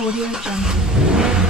Audio Jungle.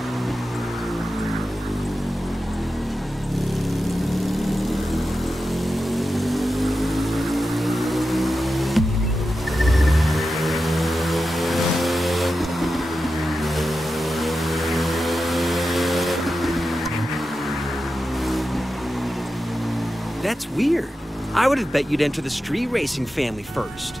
That's weird. I would have bet you'd enter the street racing family first.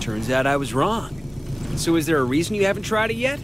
Turns out I was wrong. So is there a reason you haven't tried it yet?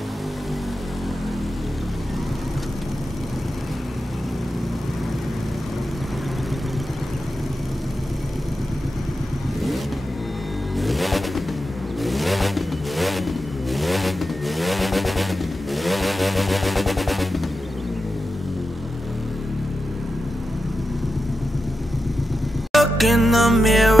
The mirror